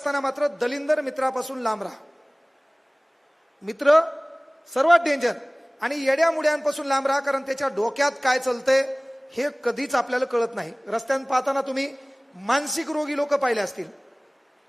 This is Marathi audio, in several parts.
असताना मात्र दलिंदर मित्रापासून लांब राहा. मित्र सर्वात डेंजर आणि येड्या मुड्यांपासून लांब राहा कारण त्याच्या डोक्यात काय चालतंय हे कधीच आपल्याला कळत नाही. रस्त्यानं पाहताना तुम्ही मानसिक रोगी लोक पाहिले असतील.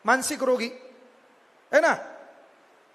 मानसिक रोगी. आहे ना?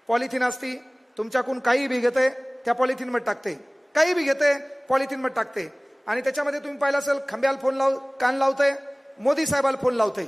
पॉलिथिन असती तुमच्याकडून काही बी घेते त्या पॉलिथिनमध्ये टाकते. काही बी घेते पॉलिथिनमध्ये टाकते. आणि त्याच्यामध्ये तुम्ही पाहिलं असेल खंब्याला फोन लाव कान लावतंय मोदी साहेबाला फोन लावतंय.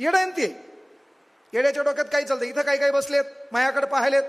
येडं ते? येड्याच्या डोक्यात काही चालतं. इथं काही काही बसलेत माझ्याकडे पाहिलेत.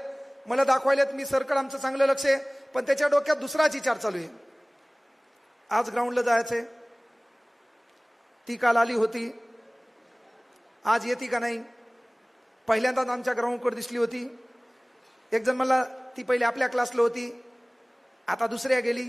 मला दाखवायलेत मी सरकड आमचं चांगलं लक्ष आहे. पण त्याच्या डोक्यात दुसराच विचार चालू आहे. आज ग्राउंडला जायचंय. ती काल आली होती. आज येते का नाही? पहिल्यांदाच आमच्या ग्राउंडकडे दिसली होती. एकजण मला ती पहिले आपल्या क्लासला होती. आता दुसऱ्या गेली.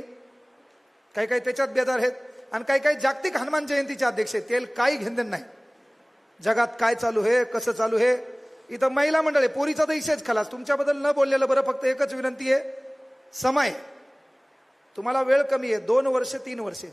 काही काही त्याच्यात बेदार आहेत. आणि काही काही जागतिक हनुमान जयंतीचे अध्यक्ष आहेत. तेल काही घेणदेण नाही. जगात काय चालू आहे कसं चालू आहे? इथं महिला मंडळ आहे पोरीचा तर इशेच खलास. तुमच्याबद्दल न बोललेलं बरं फक्त एकच विनंती आहे. समय. तुम्हाला वेळ कमी आहे. दोन वर्ष तीन वर्षे.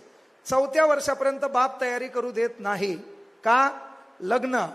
चौथ्या वर्षापर्यंत बाप तयारी करू देत नाही. का? लग्न.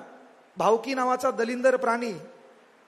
भावकी नावाचा दलिंदर प्राणी.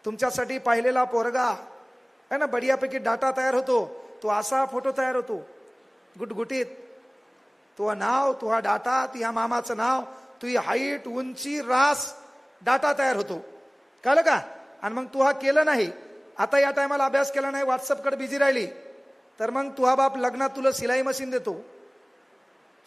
तुमच्यासाठी पाहिलेला पोरगा. आहे ना? बढियापैकी डाटा तयार होतो. तो असा फोटो तयार होतो. गुटगुटीत. तो नाव तुहा डाटा तुझ्या मामाचं नाव. तुझी हाईट उंची रास डाटा तयार होतो. कळलं का? आणि मग तू हा केलं नाही. आता या टायमाला अभ्यास केला नाही व्हॉट्सअपकडे बिझी राहिली. तर मग तुहा बाप लग्नात तुला सिलाई मशीन देतो.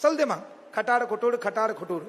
चल दे मग. खटाड खुटूड खटाड खुटूड.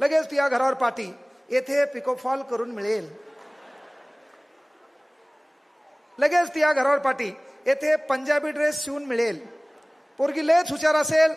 लगेच तुझ्या घरावर पाठी येथे पिकोफॉल करून मिळेल. लगेच तुझ्या घरावर पाठी येथे पंजाबी ड्रेस शिवून मिळेल. पोरगी लयच हुशार असेल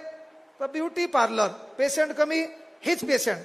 तर ब्युटी पार्लर पेशंट कमी हेच पेशंट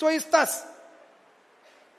चोवीस तास.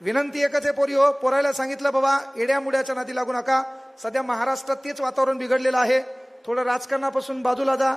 विनंती एकच आहे पोरी हो पोरायला सांगितलं बाबा येड्या मुड्याच्या नादी लागू नका. सध्या महाराष्ट्रात तेच वातावरण बिघडलेलं आहे. थोडं राजकारणापासून बाजूला जा.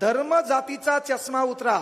धर्म जातीचा चष्मा उतरा.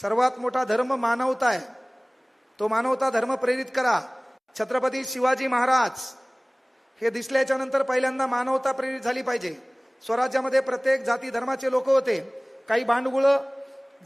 सर्वात मोठा धर्म मानवता आहे. तो मानवता धर्म प्रेरित करा. छत्रपती शिवाजी महाराज हे दिसल्याच्या नंतर पहिल्यांदा मानवता प्रेरित झाली पाहिजे. स्वराज्यामध्ये प्रत्येक जाती धर्माचे लोक होते. काही भांडगुळं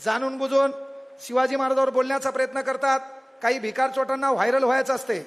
जाणून बुजून शिवाजी महाराजावर बोलण्याचा प्रयत्न करतात. काही भिकार चोटांना व्हायरल व्हायचं असते.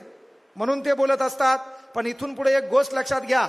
म्हणून ते बोलत असतात. पण इथून पुढे एक गोष्ट लक्षात घ्या.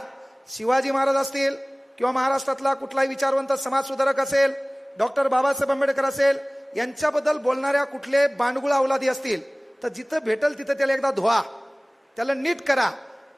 शिवाजी महाराज असतील किंवा महाराष्ट्रातला कुठलाही विचारवंत समाजसुधारक असेल डॉक्टर बाबासाहेब आंबेडकर असेल यांच्याबद्दल बोलणाऱ्या कुठले बांडगुळा अवलादी असतील तर जिथं भेटल तिथं त्याला एकदा धुवा. त्याला नीट करा.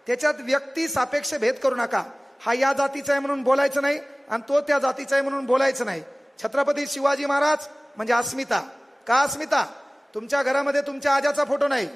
त्याच्यात व्यक्ती सापेक्ष भेद करू नका. हा या जातीचा आहे म्हणून बोलायचं नाही आणि तो त्या जातीचा आहे म्हणून बोलायचं नाही. छत्रपती शिवाजी महाराज म्हणजे अस्मिता. का अस्मिता? तुमच्या घरामध्ये तुमच्या आजाचा फोटो नाही.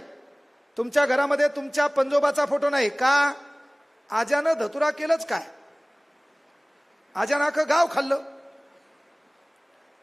तुमच्या घरामध्ये तुमच्या पंजोबाचा फोटो नाही. का? आजानं धतुरा केलंच काय? आजानं अख्खं गाव खाल्लं.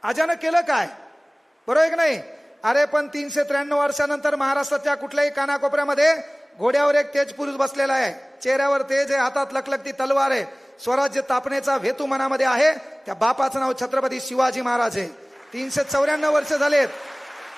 आजानं केलं काय? बरोबर आहे की नाही? अरे पण तीनशे त्र्याण्णव वर्षानंतर महाराष्ट्राच्या कुठल्याही कानाकोपऱ्यामध्ये घोड्यावर एक तेज पुरुष बसलेला आहे. चेहऱ्यावर तेज आहे हातात लखलखती तलवार आहे. स्वराज्य तापण्याचा हेतू मनामध्ये आहे. त्या बापाचं नाव छत्रपती शिवाजी महाराज आहे. तीनशे चौऱ्याण्णव वर्ष झालेत.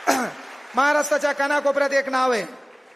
महाराष्ट्राच्या कानाकोपऱ्यात एक नाव आहे.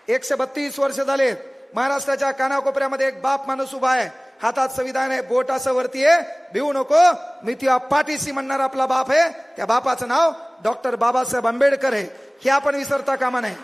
एकशे बत्तीस वर्ष झालेत. महाराष्ट्राच्या कानाकोपऱ्यामध्ये एक बाप माणूस उभा आहे. हातात संविधान आहे बोट असं वरती आहे. भिवू नको. मी तुझ्या पाठीशी म्हणणार आपला बाप आहे. त्या बापाचं नाव डॉक्टर बाबासाहेब आंबेडकर आहे. हे आपण विसरता कामा नाही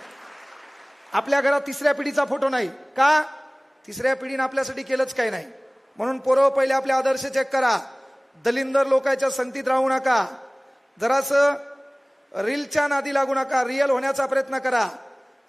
आपल्या घरात तिसऱ्या पिढीचा फोटो नाही. का? तिसऱ्या पिढीनं आपल्यासाठी केलंच काही नाही. म्हणून पोरं पहिले आपले आदर्श चेक करा. दलिंदर लोकांच्या संगतीत राहू नका. जरासं रीलच्या नादी लागू नका. रिअल होण्याचा प्रयत्न करा.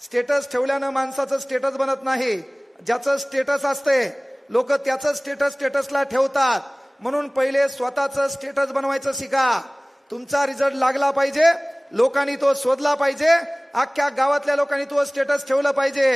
स्टेटस ठेवल्यानं माणसाचं स्टेटस बनत नाही. ज्याचं स्टेटस असते लोक त्याचं स्टेटस स्टेटसला ठेवतात. म्हणून पहिले स्वतःचं स्टेटस बनवायचं शिका. तुमचा रिझल्ट लागला पाहिजे लोकांनी तो शोधला पाहिजे अख्ख्या गावातल्या लोकांनी तो स्टेटस ठेवलं पाहिजे.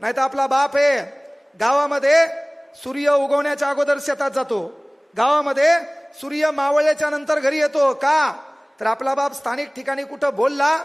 नाही तर आपला बाप आहे. गावामध्ये सूर्य उगवण्याच्या अगोदर शेतात जातो. गावामध्ये सूर्य मावळल्याच्या नंतर घरी येतो. का? तर आपला बाप स्थानिक ठिकाणी कुठं बोलला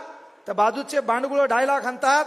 तर बाजूचे भांडगुळ ढायला खांतात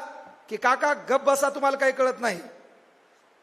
की काका गप बसा तुम्हाला काही कळत नाही.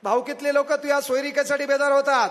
भाऊकीतले लोक तुझ्या सोयरिकेसाठी बेजार होतात.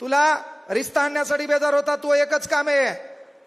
तुला रिस्ता आणण्यासाठी बेजार होतात. तू एकच काम आहे.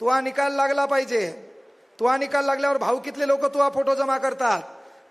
तू निकाल लागला पाहिजे. तू निकाल लागल्यावर भाऊकीतले लोक तुझा फोटो जमा करतात.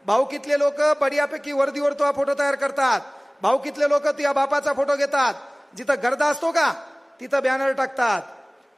भाऊकीतले लोक बढियापैकी वर्दीवर तुझा फोटो तयार करतात. भाऊकीतले लोक तुझ्या बापाचा फोटो घेतात. जिथं गर्दा असतो का तिथं बॅनर टाकतात.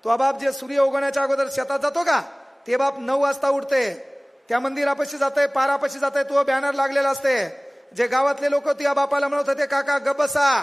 तो बाप जे सूर्य उगवण्याच्या अगोदर शेतात जातो का ते बाप नऊ वाजता उठते. त्या मंदिरापाशी जाते आहे पारापाशी जाते तो बॅनर लागलेला असते. जे गावातले लोक तुया बापाला म्हणत होते काका ग बसा.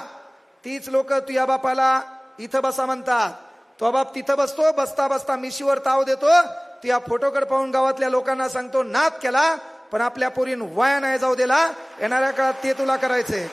तीच लोक तुया बापाला इथं बसा म्हणतात. तो बाप तिथं बसतो बसता बसता मिशीवर ताव देतो. तुया फोटोकडे पाहून गावातल्या लोकांना सांगतो नाद केला पण आपल्या पोरीन वाया नाही जाऊ दिला. येणाऱ्या काळात ते तुला करायचे.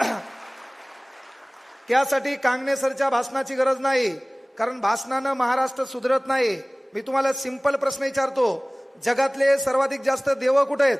त्यासाठी कांगणेसरच्या भाषणाची गरज नाही कारण भाषणानं महाराष्ट्र सुधरत नाही. मी तुम्हाला सिंपल प्रश्न विचारतो जगातले सर्वाधिक जास्त देव कुठे आहेत?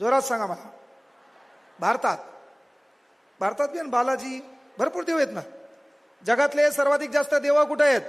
जोरात सांगा मला. भारतात. भारतात बी बालाजी भरपूर देव आहेत ना? जगातले सर्वाधिक जास्त देव कुठे आहेत?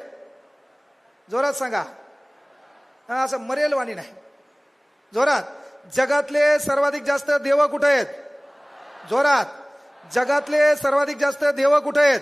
जोरात सांगा. हा, असं मरेल वाणी नाही. जोरात. जगातले सर्वाधिक जास्त देव कुठे आहेत? जोरात. जगातले सर्वाधिक जास्त देव कुठे आहेत?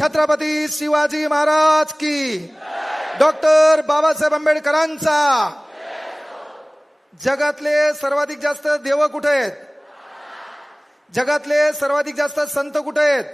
छत्रपती शिवाजी महाराज की. डॉक्टर बाबासाहेब आंबेडकरांचा. जगातले सर्वाधिक जास्त देव कुठे आहेत? जगातले सर्वाधिक जास्त संत कुठे आहेत?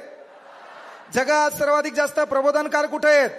जगात सर्वाधिक जास्त प्रबोधनकार कुठे आहेत?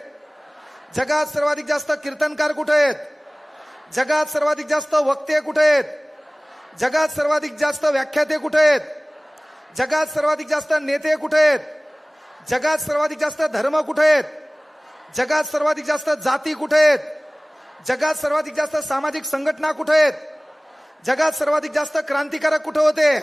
जगात सर्वाधिक जास्त कीर्तनकार कुठे आहेत? जगात सर्वाधिक जास्त वक्ते कुठे आहेत? जगात सर्वाधिक जास्त व्याख्याते कुठे आहेत? जगात सर्वाधिक जास्त नेते कुठे आहेत? जगात सर्वाधिक जास्त धर्म कुठे आहेत? जगात सर्वाधिक जास्त जाती कुठे आहेत? जगात सर्वाधिक जास्त सामाजिक संघटना कुठे आहेत? जगात सर्वाधिक जास्त क्रांतिकारक कुठे होते?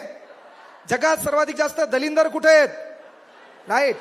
जगात सर्वाधिक जास्त दलिंदर कुठे आहेत? राईट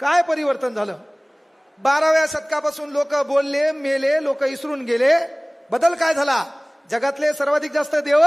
काय परिवर्तन झालं? बाराव्या शतकापासून लोक बोलले मेले लोक इसरून गेले. बदल काय झाला? जगातले सर्वाधिक जास्त देव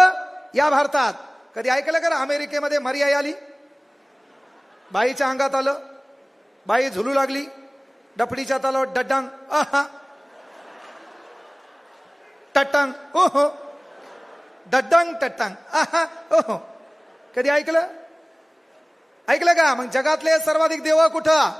या भारतात. कधी ऐकलं का अमेरिकेमध्ये मर्याई आली बाईच्या अंगात आलं. बाई झुलू लागली. डपडीच्या तलावर डड्डांग. आहा टट्टांग. ओ हो डड्डांग टट्टांग. आहा कधी ऐकलं? ऐकलं का? मग जगातले सर्वाधिक देव कुठं?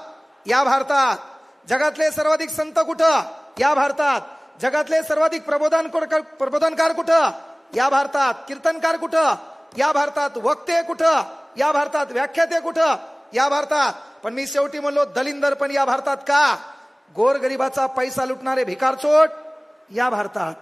या भारतात. जगातले सर्वाधिक संत कुठं? या भारतात. जगातले सर्वाधिक प्रबोधन प्रबोधनकार कुठं? या भारतात. कीर्तनकार कुठं? या भारतात. वक्ते कुठं? या भारतात. व्याख्याते कुठं? या भारतात. पण मी शेवटी म्हणलो दलिंदर पण या भारतात का? गोरगरिबाचा पैसा लुटणारे भिकारचोट या भारतात.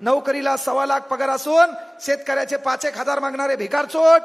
नोकरीला सव्वा लाख पगार असून शेतकऱ्याचे पाच एक हजार मागणारे भिकारचोट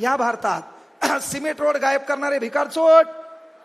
या भारतात. सिमेंट रोड गायब करणारे भिकारचोट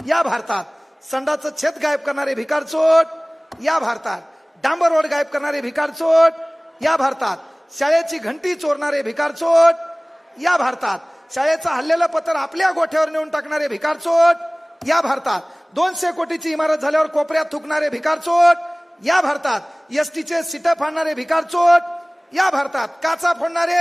या भारतात. संडाचं छेद गायब करणारे भिकारचोट या भारतात. डांबर रोड गायब करणारे भिकारचोट या भारतात. शाळेची घंटी चोरणारे भिकारचोट या भारतात. शाळेचं हल्लेलं पत्र आपल्या गोठ्यावर नेऊन टाकणारे भिकारचोट या भारतात. दोनशे कोटीची इमारत झाल्यावर कोपऱ्यात थुकणारे भिकारचोट या भारतात. एसटीचे सीट फाडणारे भिकारचोट या भारतात. काचा फोडणारे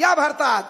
या भारतात.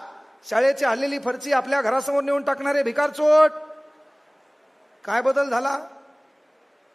शाळेची हल्लेली फरची आपल्या घरासमोर नेऊन टाकणारे भिकारचोट काय बदल झाला?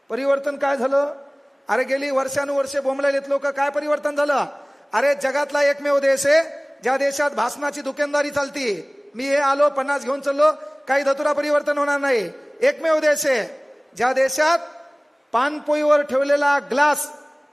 परिवर्तन काय झालं? अरे गेली वर्षानुवर्षे बोंबलेत लोक काय परिवर्तन झालं? अरे जगातला एकमेव देश आहे ज्या देशात भाषणाची दुकानदारी चालती. मी हे आलो पन्नास घेऊन चाललो काही धतुरा परिवर्तन होणार नाही. एकमेव देश आहे ज्या देशात पानपोईवर ठेवलेला ग्लास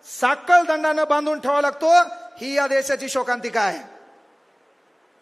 साखळ दंडानं बांधून ठेवावा लागतो ही या देशाची शोकांतिका आहे.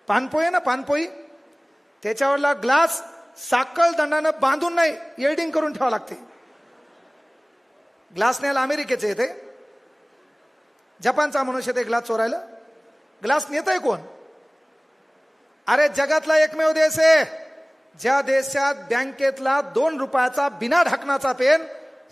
पानपोई आहे ना पानपोई? त्याच्यावरला ग्लास साखळ दंडानं बांधून नाही येल्डिंग करून ठेवावं लागते. ग्लास न्यायला अमेरिकेचे येते. जपानचा मनुष्य ते ग्लास चोरायला. ग्लास नेत आहे कोण? अरे जगातला एकमेव देश आहे. ज्या देशात बँकेतला दोन रुपयाचा बिना ढाकणाचा पेन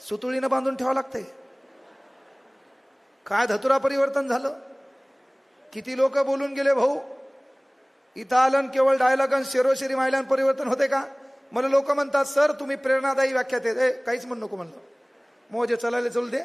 सुतुळीनं बांधून ठेवावं लागते. काय धतुरा परिवर्तन झालं? किती लोक बोलून गेले भाऊ? इथं आलं केवळ डायलॉग आणि शेरोशेरी मायलान परिवर्तन होते का? मला लोक म्हणतात सर तुम्ही प्रेरणादायी व्याख्यात आहेत ए, काहीच म्हणू नको म्हणलं. मोजे चलायला चलू दे.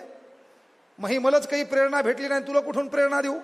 मही मलाच काही प्रेरणा भेटली नाही तुला कुठून प्रेरणा देऊ?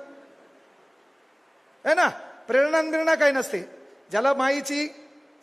है ना? प्रेरणा बिरणा काही नसते. ज्याला माईची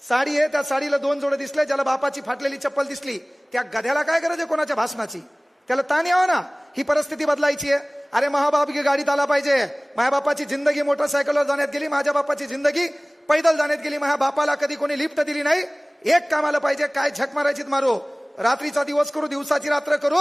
साडी आहे त्या साडीला दोन जोडे दिसले ज्याला बापाची फाटलेली चप्पल दिसली त्या गध्याला काय गरज आहे कोणाच्या भाषणाची? त्याला ताण यावं ना. ही परिस्थिती बदलायची आहे. अरे महाबाप की गाडीत आला पाहिजे. माझ्या बापाची जिंदगी मोटरसायकलवर जाण्यात गेली माझ्या बापाची जिंदगी पैदल जाण्यात गेली. माझ्या बापाला कधी कोणी लिफ्ट दिली नाही. एक कामाला पाहिजे काय झक मारायची मारो? रात्रीचा दिवस करू दिवसाची रात्र करू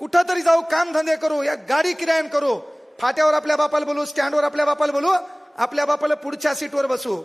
कुठं तरी जाऊ कामधंदे करू या गाडी किरायन करू. फाट्यावर आपल्या बापाला बोलू स्टँडवर आपल्या बापाला बोलू आपल्या बापाला पुढच्या सीटवर बसू.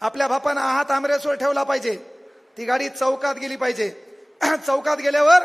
आपल्या बापानं हात आमरेसवर ठेवला पाहिजे. ती गाडी चौकात गेली पाहिजे. चौकात गेल्यावर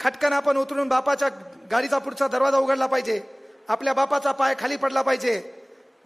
खटकन आपण उतरून बापाच्या गाडीचा पुढचा दरवाजा उघडला पाहिजे. आपल्या बापाचा पाय खाली पडला पाहिजे.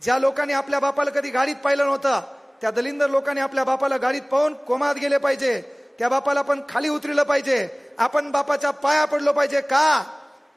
ज्या लोकांनी आपल्या बापाला कधी गाडीत पाहिलं नव्हतं त्या दलिंदर लोकांनी आपल्या बापाला गाडीत पाहून कोमात गेले पाहिजे. त्या बापाला पण खाली उतरलं पाहिजे. आपण बापाच्या पाया पडलो पाहिजे का?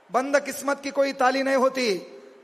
बंद किस्मत की कोई ताली नाही होती.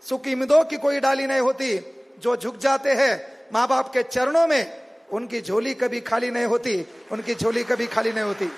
सुखी मिदो की कोई डाली नहीं होती. जो झुक जाते हैं माँ बाप के चरणों में उनकी झोली कभी खाली नहीं होती उनकी झोली कभी खाली नाही होती।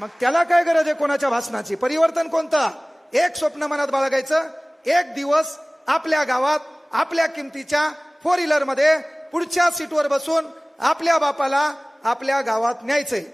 मग त्याला काय गरज आहे कोणाच्या भाषणाची? परिवर्तन कोणतं? एक स्वप्न मनात बाळगायचं एक दिवस आपल्या गावात आपल्या किमतीच्या फोर व्हीलरमध्ये पुढच्या सीटवर बसून आपल्या बापाला आपल्या गावात न्यायचंय.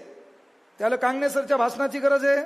त्याला कांगणे सरच्या भाषणाची गरज आहे.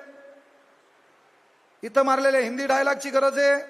इथं मारलेल्या हिंदी डायलॉगची गरज आहे.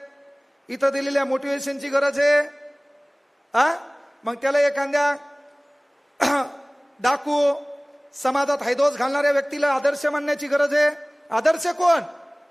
इथं दिलेल्या मोटिवेशनची गरज आहे. हा मग त्याला एखाद्या डाकू समाजात हैदोस घालणाऱ्या व्यक्तीला आदर्श मानण्याची गरज आहे. आदर्श कोण?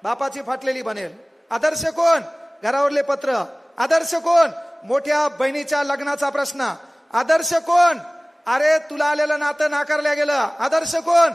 बापाची फाटलेली बनेल. आदर्श कोण? घरावरले पत्र. आदर्श कोण? मोठ्या बहिणीच्या लग्नाचा प्रश्न. आदर्श कोण? अरे तुला आलेलं नातं नाकारल्या गेलं. आदर्श कोण?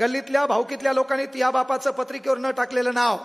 गल्लीतल्या भाऊकीतल्या लोकांनी या बापाचं पत्रिकेवर न टाकलेलं नाव.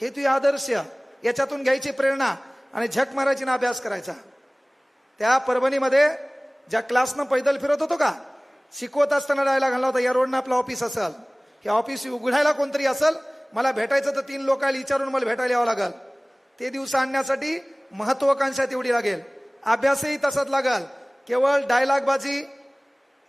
हे तुझे आदर्श. याच्यातून घ्यायची प्रेरणा आणि झक मारायची ना अभ्यास करायचा. त्या परभणीमध्ये ज्या क्लासनं पैदल फिरत होतो का? शिकवत असताना राहायला घालला होता. या रोडनं आपलं ऑफिस असेल. हे ऑफिस उघडायला कोणतरी असेल? मला भेटायचं तर तीन लोकांना विचारून मला भेटायला यावं लागल. ते दिवस आणण्यासाठी महत्वाकांक्षा तेवढी लागेल. अभ्यासही तसाच लागल. केवळ डायलॉगबाजी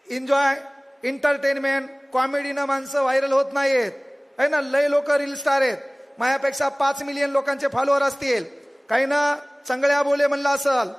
एन्जॉय एंटरटेनमेंट कॉमेडीनं माणसं व्हायरल होत नाहीत. आहे ना? लय लोक रील स्टार आहेत. माझ्यापेक्षा पाच मिलियन लोकांचे फॉलोअर असतील. काही ना चंगळ्या बोले म्हणलं असल.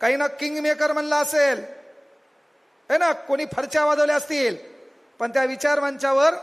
काही ना किंग मेकर म्हणलं असेल. है ना? कोणी फरच्या वाजवल्या असतील. पण त्या विचार मंचावर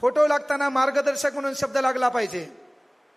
फोटो लागताना मार्गदर्शक म्हणून शब्द लागला पाहिजे.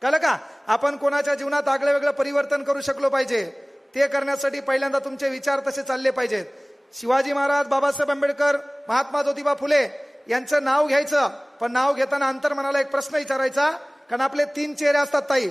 कळलं का? आपण कोणाच्या जीवनात आगळं वेगळं परिवर्तन करू शकलो पाहिजे. ते करण्यासाठी पहिल्यांदा तुमचे विचार तसे चालले पाहिजेत. शिवाजी महाराज बाबासाहेब आंबेडकर महात्मा ज्योतिबा फुले यांचं नाव घ्यायचं पण नाव घेताना अंतर मनाला एक प्रश्न विचारायचा कारण आपले तीन चेहरे असतात ताई.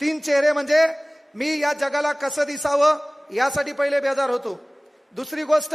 तीन चेहरे म्हणजे मी या जगाला कसं दिसावं यासाठी पहिले बेजार होतो. दुसरी गोष्ट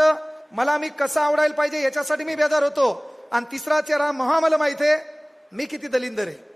मला मी कसं आवडायला पाहिजे याच्यासाठी मी बेजार होतो. आणि तिसरा चेहरा महा मला आहे मी किती दलिंदर आहे.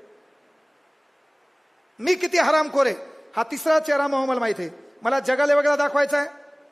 मी किती हरामखोर आहे हा तिसरा चेहरा मोहम्मल माहिती आहे. मला जगाला वेगळा दाखवायचा आहे.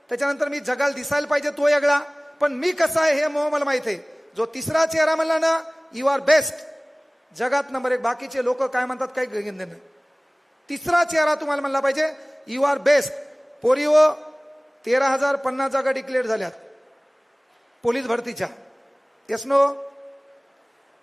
त्याच्यानंतर मी जगाला दिसायला पाहिजे तो वेगळा. पण मी कसा आहे हे मोह माहिती आहे. जो तिसरा चेहरा म्हणला ना यू आर बेस्ट जगात नंबर एक. बाकीचे लोक काय म्हणतात काही घेऊन देणं तिसरा चेहरा तुम्हाला म्हणला पाहिजे यू आर बेस्ट पोरिओ तेरा हजार पन्नास जागा डिक्लेअर झाल्यात. पोलीस भरतीच्या. येस नो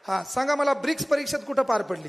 हा सांगा मला ब्रिक्स परीक्षेत कुठं पार पडली?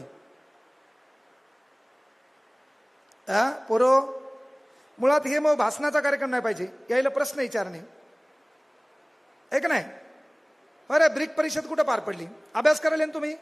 हा पोरो? मुळात हे मग भाषणाचा कार्यक्रम नाही पाहिजे. यायला प्रश्न विचारणे. आहे का नाही? अरे ब्रिक परिषद कुठं पार पडली? अभ्यास करायला तुम्ही?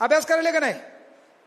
अभ्यास करायला का नाही?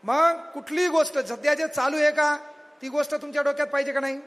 मग कुठलीही गोष्ट सध्या जे चालू आहे का ती गोष्ट तुमच्या डोक्यात पाहिजे का नाही?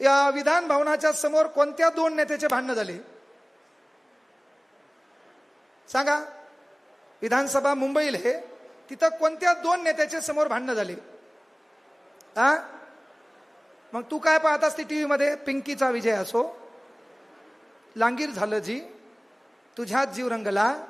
या विधान भवनाच्या समोर कोणत्या दोन नेत्याचे भांडणं झाले? सांगा. विधानसभा मुंबईला हे तिथं कोणत्या दोन नेत्याच्या समोर भांडणं झाले? हा मग तू काय पाहत ती टी व्हीमध्ये पिंकीचा विजय असो. लांगीर झालं जी. तुझ्यात जीव रंगला.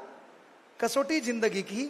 कसोटी जिंदगी की.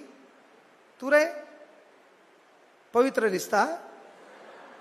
तू रे? पवित्र रिश्ता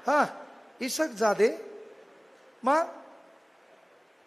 हा इशक जादे. मग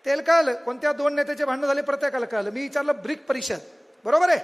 तेल कळलं? कोणत्या दोन नेत्याचे भांडण झाले प्रत्येकाला कळलं. मी विचारलं ब्रिक परिषद. बरोबर आहे?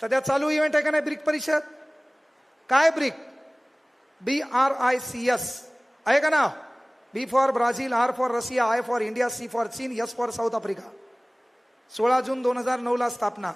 सध्या चालू इव्हेंट आहे का नाही ब्रिक परिषद? काय BRIC? B R I C S आहे का ना? B for Brazil R for Russia I for India C for चीन एस फॉर साऊथ आफ्रिका सोळा जून दोन हजार नऊला स्थापना.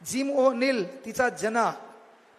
जिम ओ निल तिचा जन.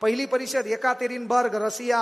पहिली परिषद एकातेरिनबर्ग रशिया.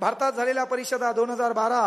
भारतात झालेल्या परिषदा दोन हजार बारा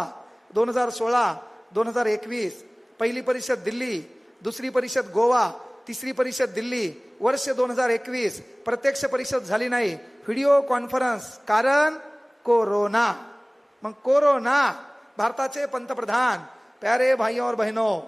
दोन हजार सोळा दोन हजार एकवीस. पहिली परिषद दिल्ली दुसरी परिषद गोवा तिसरी परिषद दिल्ली. वर्ष दोन हजार एकवीस. प्रत्यक्ष परिषद झाली नाही. Video conference. कारण कोरोना. मग कोरोना भारताचे पंतप्रधान प्यारे भाई और बहनों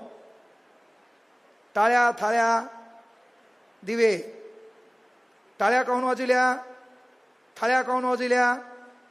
टाळ्या थाळ्या दिवे. टाळ्या काहून वाजविल्या थाळ्या काहून वाजविल्या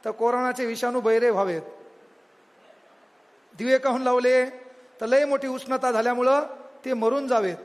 तर कोरोनाचे विषाणू बहिरे व्हावेत. दिवे काहून लावले? तर लय मोठी उष्णता झाल्यामुळं ते मरून जावेत.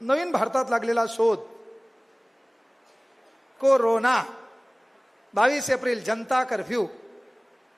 नवीन भारतात लागलेला शोध. कोरोना. बावीस एप्रिल जनता कर्फ्यू.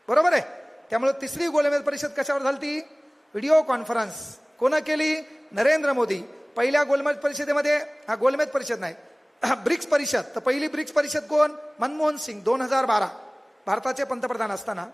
बरोबर आहे? त्यामुळे तिसरी गोलमेज परिषद कशावर झाली ती व्हिडिओ कॉन्फरन्स. कोणा केली? नरेंद्र मोदी. पहिल्या गोलमेज परिषदेमध्ये हा गोलमेज परिषद नाही ब्रिक्स परिषद. तर पहिली ब्रिक्स परिषद कोण? मनमोहन सिंग दोन हजार बारा. भारताचे पंतप्रधान असताना.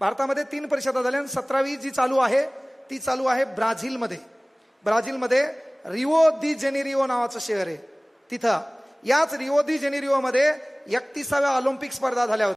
भारतामध्ये तीन परिषदा झाल्या आणि सतरावी जी चालू आहे ती चालू आहे ब्राझीलमध्ये. ब्राझीलमध्ये रिओ दी जेनेरिओ नावाचं शहर आहे. तिथं याच रिओ दी जेनेरिओमध्ये एकतीसाव्या ऑलिम्पिक स्पर्धा झाल्या होत्या.